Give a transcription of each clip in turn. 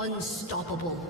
Unstoppable.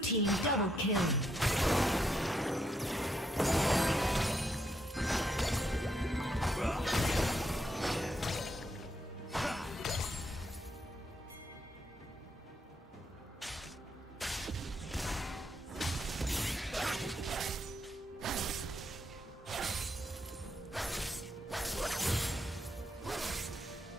Team double kill.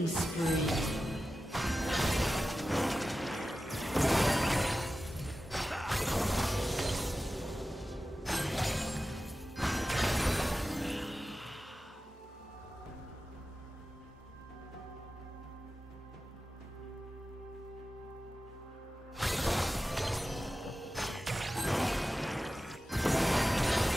Killing spree.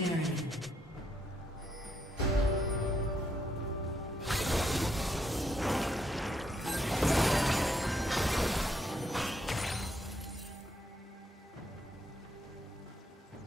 Legendary.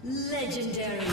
Legendary.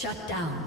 Shut down.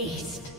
Been